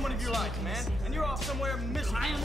moment of your life, man, and you're off somewhere miserable.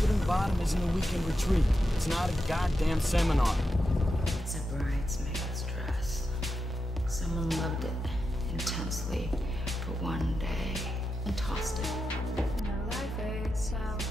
Wooden Bottom isn't a weekend retreat. It's not a goddamn seminar. It's a bridesmaid's dress. Someone loved it intensely for one day and tossed it. My life fades out.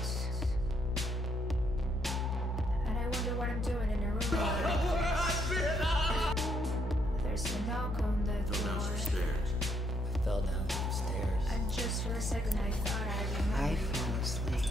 And I wonder what I'm doing in a room. For a second I thought I I asleep.